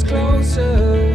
us closer.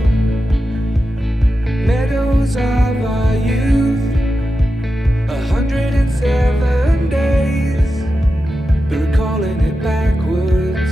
Meadows of our youth, 107 days, but recalling it backwards.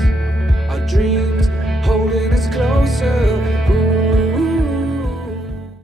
Our dreams holding us closer. Ooh.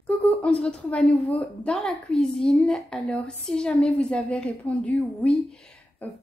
Coucou, on se retrouve à nouveau dans la cuisine. Alors, si jamais vous avez répondu oui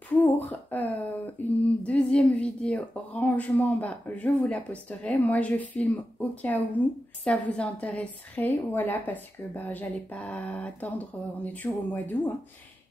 pour euh, une deuxième vidéo rangement, bah, je vous la posterai. Moi, je filme au cas où ça vous intéresserait. Voilà, parce que bah, j'allais pas attendre, on est toujours au mois d'août. hein,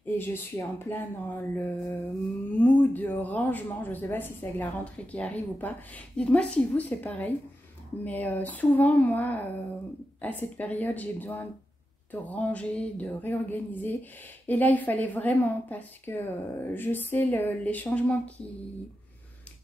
et je suis en plein dans le mood rangement. Je ne sais pas si c'est avec la rentrée qui arrive ou pas. Dites-moi si vous, c'est pareil. Mais euh, souvent, moi, euh, à cette période, j'ai besoin de ranger, de réorganiser. Et là, il fallait vraiment, parce que euh, je sais le- les changements qui,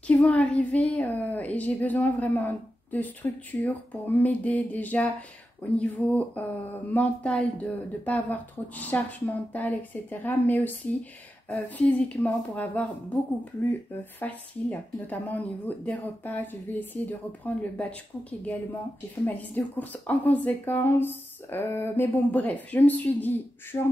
qui vont arriver euh, et j'ai besoin vraiment de structure pour m'aider déjà au niveau euh, mental, de ne pas avoir trop de charge mentale, etc. Mais aussi euh, physiquement pour avoir beaucoup plus euh, facile, notamment au niveau des repas. Je vais essayer de reprendre le batch cook également. J'ai fait ma liste de courses en conséquence. Euh, mais bon, bref, je me suis dit, je suis en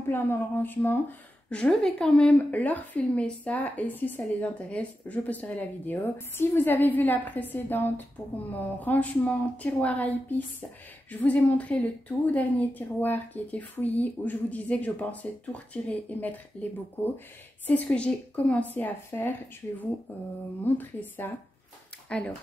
plein dans le rangement. Je vais quand même leur filmer ça et si ça les intéresse, je posterai la vidéo. Si vous avez vu la précédente pour mon rangement tiroir à épices, je vous ai montré le tout dernier tiroir qui était fouillis où je vous disais que je pensais tout retirer et mettre les bocaux. C'est ce que j'ai commencé à faire. Je vais vous euh, montrer ça. Alors,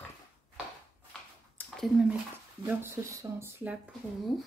peut-être me mettre dans ce sens-là pour vous.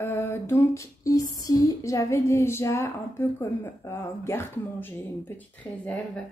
Euh, donc ici, j'avais déjà un peu comme un garde-manger, une petite réserve.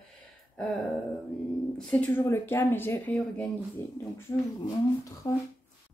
Euh, C'est toujours le cas, mais j'ai réorganisé. Donc je vous montre.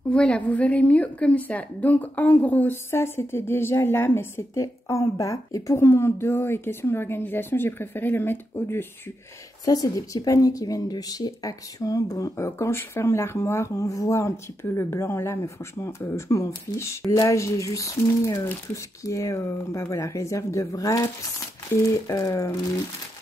Voilà, vous verrez mieux comme ça. Donc en gros, ça c'était déjà là, mais c'était en bas. Et pour mon dos et question d'organisation, j'ai préféré le mettre au-dessus. Ça, c'est des petits paniers qui viennent de chez Action. Bon, euh, quand je ferme l'armoire, on voit un petit peu le blanc là, mais franchement, euh, je m'en fiche. Là, j'ai juste mis euh, tout ce qui est, bah voilà, réserve de wraps et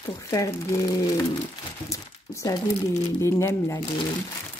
pour faire des, vous savez, les, les nems là, les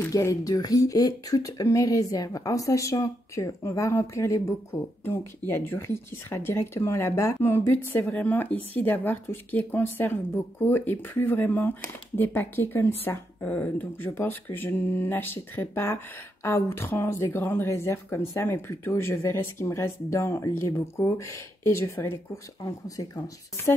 petites galettes de riz et toutes mes réserves. En sachant que on va remplir les bocaux donc il y a du riz qui sera directement là-bas. Mon but c'est vraiment ici d'avoir tout ce qui est conserve bocaux et plus vraiment des paquets comme ça Euh, donc je pense que je n'achèterai pas à outrance des grandes réserves comme ça mais plutôt je verrai ce qui me reste dans les bocaux et je ferai les courses en conséquence. Ça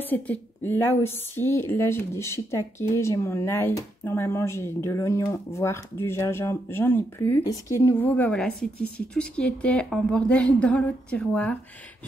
c'était là aussi. Là j'ai des shiitake j'ai mon ail. Normalement j'ai de l'oignon voire du gingembre. J'en ai plus. Et ce qui est nouveau ben voilà c'est ici. Tout ce qui était en bordel dans l'autre tiroir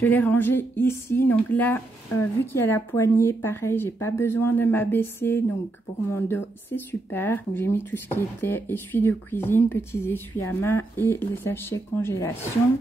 je l'ai rangé ici. Donc là euh, vu qu'il y a la poignée pareil j'ai pas besoin de m'abaisser. Donc pour mon dos c'est super. J'ai mis tout ce qui était essuie de cuisine petits essuie à main et les sachets congélation.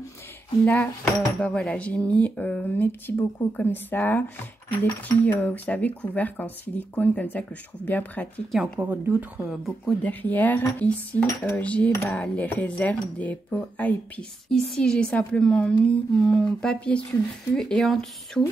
Là, euh, bah voilà, j'ai mis euh, mes petits bocaux comme ça, les petits, euh, vous savez, couvercles en silicone comme ça que je trouve bien pratique. Il y a encore d'autres euh, bocaux derrière. Ici, euh, j'ai bah, les réserves des pots à épices. Ici, j'ai simplement mis mon papier sulfu et en dessous,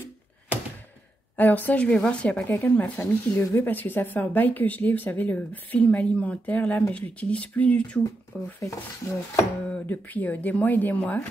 alors ça, je vais voir s'il n'y a pas quelqu'un de ma famille qui le veut parce que ça fait un bail que je l'ai, vous savez, le film alimentaire là, mais je l'utilise plus du tout au fait, donc depuis des mois et des mois.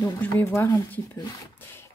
Donc je vais voir un petit peu.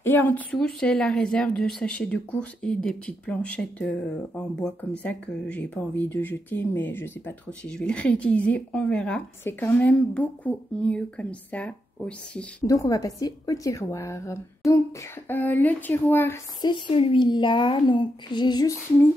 Et en dessous, c'est la réserve de sachets de course et des petites planchettes euh, en bois comme ça que j'ai pas envie de jeter, mais je sais pas trop si je vais les réutiliser, on verra. C'est quand même beaucoup mieux comme ça aussi. Donc on va passer au tiroir. Donc euh, le tiroir c'est celui-là. Donc j'ai juste mis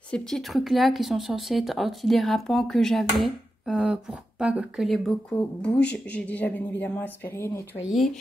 ces petits trucs là qui sont censés être antidérapants que j'avais euh, pour pas que les bocaux bougent. J'ai déjà bien évidemment aspiré, nettoyé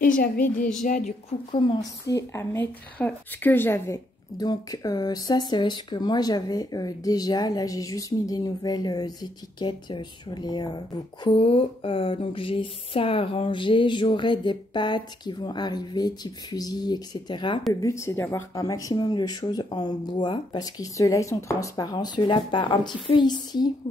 et j'avais déjà du coup commencé à mettre ce que j'avais. Donc euh, ça c'est ce que moi j'avais euh, déjà. Là j'ai juste mis des nouvelles euh, étiquettes sur les bocaux. Donc j'ai ça à. J'aurai des pâtes qui vont arriver type fusil etc. Le but c'est d'avoir un maximum de choses en bois parce que ceux-là ils sont transparents. Ceux-là pas. Un petit peu ici vous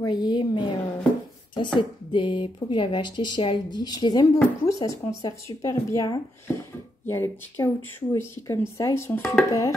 voyez mais... Ça, c'est des pots que j'avais achetés chez Aldi. Je les aime beaucoup, ça se conserve super bien. Il y a les petits caoutchoucs aussi comme ça, ils sont super.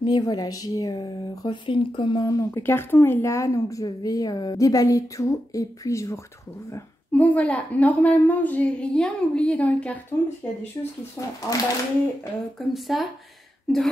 Mais voilà, j'ai euh, refait une commande. Donc le carton est là, donc je vais euh, déballer tout et puis je vous retrouve. Bon voilà, normalement j'ai rien oublié dans le carton parce qu'il y a des choses qui sont emballées euh, comme ça. Donc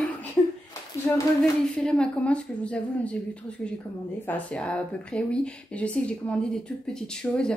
je revérifierai ma commande parce que je vous avoue, je ne sais plus trop ce que j'ai commandé. Enfin c'est à peu près oui, mais je sais que j'ai commandé des toutes petites choses.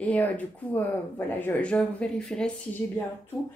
Et du coup, voilà, je, je vérifierai si j'ai bien tout.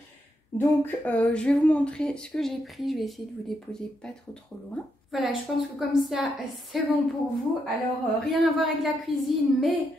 Donc, euh, je vais vous montrer ce que j'ai pris. Je vais essayer de vous déposer pas trop trop loin. Voilà, je pense que comme ça, c'est bon pour vous. Alors, euh, rien à voir avec la cuisine, mais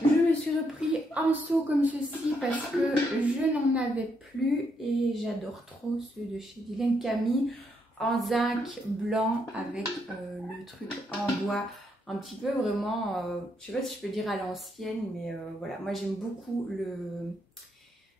je me suis repris un seau comme ceci parce que je n'en avais plus et j'adore trop ceux de chez Dylan Camille en zinc blanc avec euh, le truc en bois un petit peu vraiment, je sais pas si je peux dire à l'ancienne, mais voilà, moi j'aime beaucoup le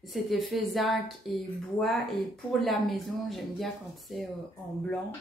cet effet zinc et bois. Et pour la maison, j'aime bien quand c'est euh, en blanc.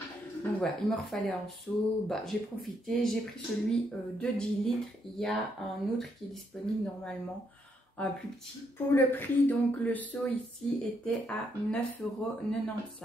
Donc voilà, il me refallait un seau. Bah, j'ai profité. J'ai pris celui euh, de 10 litres. Il y a un autre qui est disponible normalement, un plus petit. Pour le prix, donc le seau ici était à 9,95€.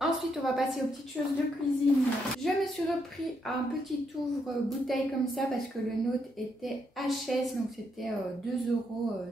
Ensuite, on va passer aux petites choses de cuisine. Je me suis repris un petit ouvre bouteille comme ça parce que le nôtre était HS. Donc c'était 2,50€. Euh,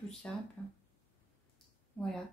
tout simple. Voilà.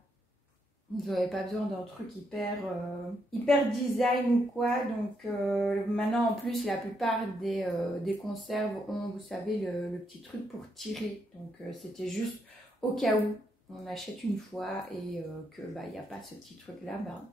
Vous n'avez pas besoin d'un truc hyper, euh, hyper design ou quoi. Donc euh, maintenant en plus la plupart des, euh, des conserves ont, vous savez, le, petit truc pour tirer. Donc c'était juste au cas où on achète une fois et que bah il n'y a pas ce petit truc là, bah,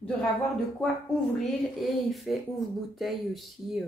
de avoir de quoi ouvrir et il fait ouvre bouteille aussi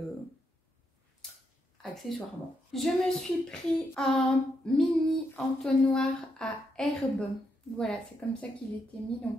accessoirement. Je me suis pris un mini entonnoir à herbe. Voilà, c'est comme ça qu'il était mis. Donc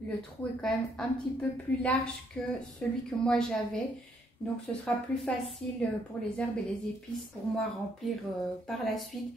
le trou est quand même un petit peu plus large que celui que moi j'avais. Donc ce sera plus facile pour les herbes et les épices pour moi remplir euh, par la suite.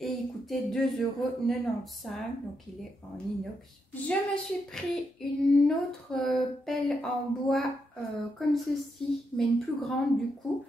Et il coûtait 2,95€, donc il est en inox. Je me suis pris une autre euh, pelle en bois euh, comme ceci, mais une plus grande du coup.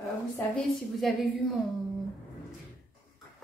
Euh, vous savez, si vous avez vu mon,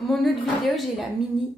mon autre vidéo, j'ai la mini.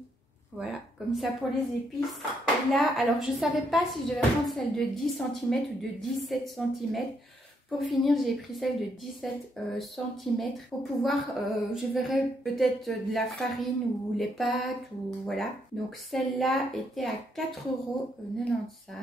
Voilà, comme ça pour les épices. Là, alors je ne savais pas si je devais prendre celle de 10 cm ou de 17 cm. Pour finir, j'ai pris celle de 17 euh, cm pour pouvoir, euh, je verrai peut-être de la farine ou les pâtes ou voilà. Donc celle-là était à 4,95€.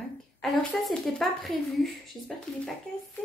Alors ça, c'était pas prévu. J'espère qu'il n'est pas cassé.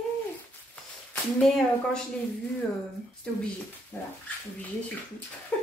Mais euh, quand je l'ai vu, euh, c'était obligé. Voilà, obligé, c'est tout.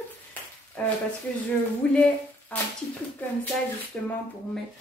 Euh, parce que je voulais un petit truc comme ça, justement, pour mettre,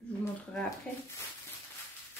je vous montrerai après,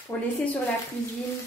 pour laisser sur la cuisine,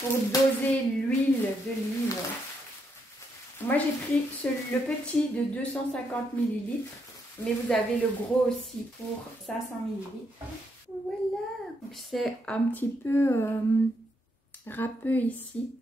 pour doser l'huile de l'huile. Moi, j'ai pris le petit de 250 ml, mais vous avez le gros aussi pour 500 ml. Voilà, donc c'est un petit peu râpeux ici.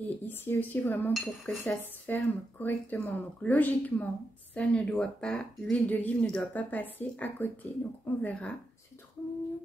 Et ici aussi vraiment pour que ça se ferme correctement. Donc logiquement, ça ne doit pas, l'huile d'olive ne doit pas passer à côté. Donc on verra. C'est trop mignon.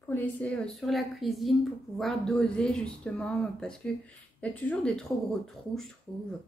Pour laisser euh, sur la cuisine pour pouvoir doser justement. Parce qu'il y a toujours des trop gros trous je trouve.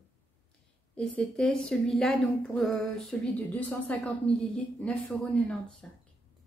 Et c'était celui-là, donc pour euh, celui de 250 ml, 9,95€.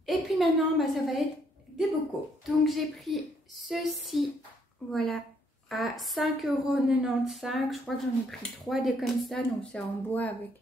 Et puis maintenant, bah, ça va être des bocaux. Donc j'ai pris ceci voilà, à 5,95€. Je crois que j'en ai pris 3 des comme ça. Donc c'est en bois avec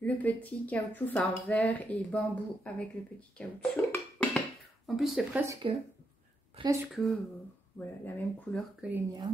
le petit caoutchouc, enfin en et bambou avec le petit caoutchouc. En plus c'est presque, presque euh, voilà, la même couleur que les miens.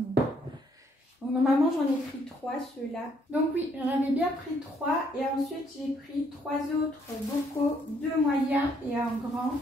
Normalement j'en ai pris trois ceux-là. Donc oui, j'en avais bien pris trois et ensuite j'ai pris trois autres bocaux, deux moyens et un grand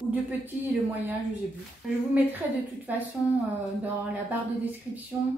ou deux petits et le moyen, je sais plus. Je vous mettrai de toute façon euh, dans la barre de description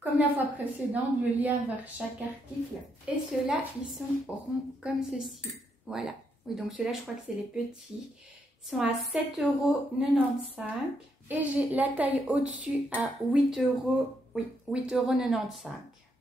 comme la fois précédente le lien vers chaque article. Et ceux-là ils sont ronds comme ceci. Voilà. Oui donc ceux-là je crois que c'est les petits. Ils sont à 7,95€ et j'ai la taille au-dessus à 8 euros oui, 8,95€.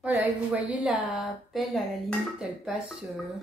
Voilà, et vous voyez la pelle, à la limite, elle passe euh,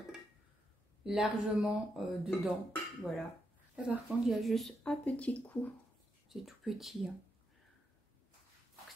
largement euh, dedans. Voilà. Là, par contre, il y a juste un petit coup. C'est tout petit. Hein.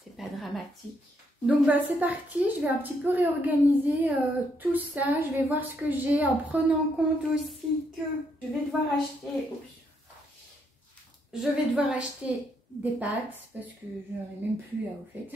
c'est pas dramatique. Donc, bah, c'est parti. Je vais un petit peu réorganiser euh, tout ça. Je vais voir ce que j'ai en prenant compte aussi que je vais devoir acheter... Je vais devoir acheter des pâtes parce que je n'en ai même plus là au fait.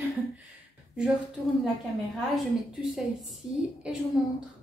je retourne la caméra, je mets tout ça ici et je vous montre.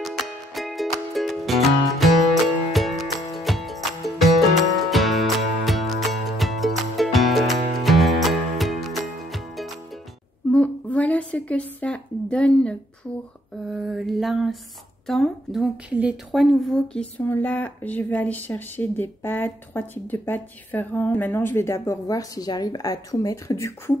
Donne pour euh, l'instant. Donc les trois nouveaux qui sont là, je vais aller chercher des pâtes, trois types de pâtes différents. Maintenant, je vais d'abord voir si j'arrive à tout mettre du coup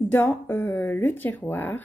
dans euh, le tiroir.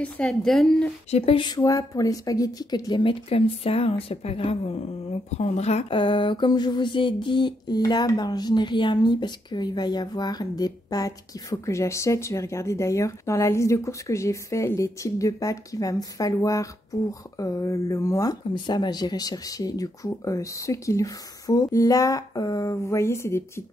Que ça donne. J'ai pas le choix pour les spaghettis que de les mettre comme ça. Hein. C'est pas grave, on, prendra. Euh, comme je vous ai dit, là, ben, je n'ai rien mis parce qu'il va y avoir des pâtes qu'il faut que j'achète. Je vais regarder d'ailleurs dans la liste de courses que j'ai fait les types de pâtes qu'il va me falloir pour euh, le mois. Comme ça, ben, j'irai chercher du coup euh, ce qu'il faut. Là, vous voyez, c'est des petites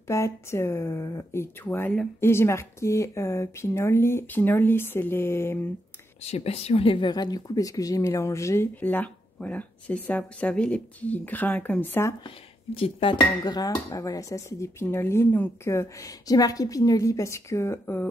pâtes étoiles. Et j'ai marqué Pinoli. Pinoli, c'est les je sais pas si on les verra du coup parce que j'ai mélangé là. Voilà, c'est ça, vous savez, les petits grains comme ça, les petites pâtes en grains. Bah voilà, ça c'est des pinolis. Donc euh, j'ai marqué pinoli parce que euh,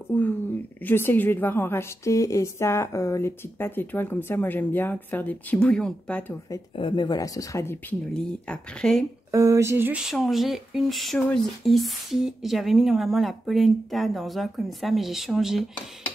je sais que je vais devoir en racheter. Et ça, euh, les petites pâtes étoiles comme ça, moi j'aime bien faire des petits bouillons de pâtes au fait. mais voilà, ce sera des pinolis après. j'ai juste changé une chose ici. J'avais mis normalement la polenta dans un comme ça, mais j'ai changé.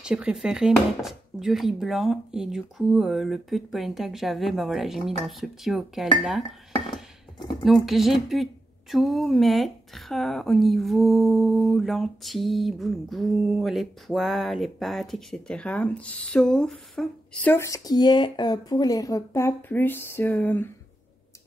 J'ai préféré mettre du riz blanc et du coup euh, le peu de polenta que j'avais ben voilà j'ai mis dans ce petit bocal là donc j'ai pu tout mettre euh, au niveau lentilles, boulgour, les pois, les pâtes, etc. Sauf, sauf ce qui est euh, pour les repas plus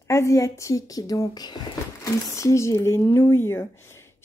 asiatiques. Donc ici j'ai les nouilles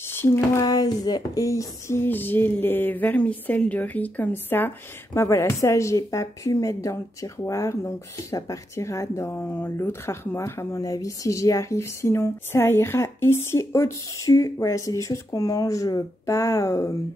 chinoise. Et ici j'ai les vermicelles de riz comme ça. Bah voilà ça j'ai pas pu mettre dans le tiroir. Donc ça partira dans l'autre armoire à mon avis si j'y arrive. Sinon ça ira ici au dessus voilà c'est des choses qu'on mange pas euh,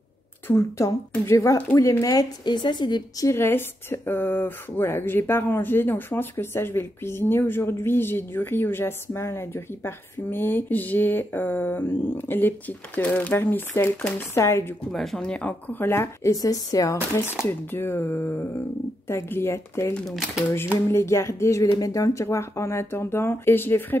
tout le temps. Donc je vais voir où les mettre. Et ça c'est des petits restes euh, voilà, que j'ai pas rangé. Donc je pense que ça je vais le cuisiner aujourd'hui. J'ai du riz au jasmin, là, du riz parfumé. J'ai euh, les petites euh, vermicelles comme ça. Et du coup bah, j'en ai encore là. Et ça c'est un reste de tagliatelle. Donc je vais me les garder. Je vais les mettre dans le tiroir en attendant. Et je les ferai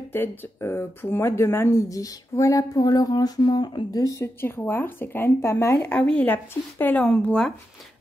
peut-être pour moi demain midi. Voilà pour le rangement de ce tiroir. C'est quand même pas mal. Ah oui, petite pelle en bois,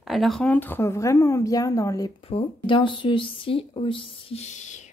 elle rentre vraiment bien dans les pots. Dans ceci aussi.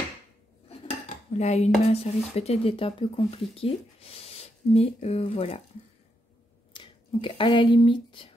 Là, une main, ça risque peut-être d'être un peu compliqué. Mais euh, voilà. Donc, à la limite,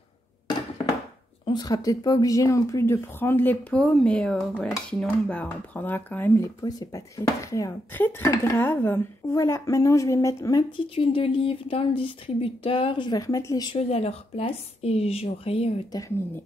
on sera peut-être pas obligé non plus de prendre les pots, mais euh, voilà, sinon, bah, on prendra quand même les pots. C'est pas très, très, euh, très, très grave. Voilà, maintenant, je vais mettre ma petite huile d'olive dans le distributeur. Je vais remettre les choses à leur place et j'aurai euh, terminé.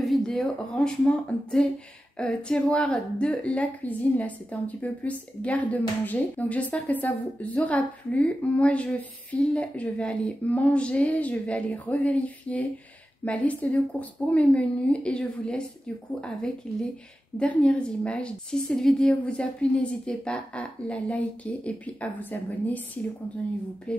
Vidéo rangement des euh, tiroirs de la cuisine. Là, c'était un petit peu plus garde-manger. Donc, j'espère que ça vous aura plu. Moi, je file, je vais aller manger, je vais aller revérifier ma liste de courses pour mes menus et je vous laisse du coup avec les dernières images. Si cette vidéo vous a plu, n'hésitez pas à la liker et puis à vous abonner si le contenu vous plaît,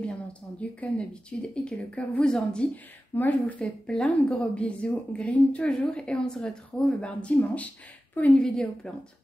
bien entendu, comme d'habitude, et que le cœur vous en dit. Moi, je vous fais plein de gros bisous, green toujours, et on se retrouve ben, dimanche pour une vidéo plante.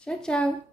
Ciao, ciao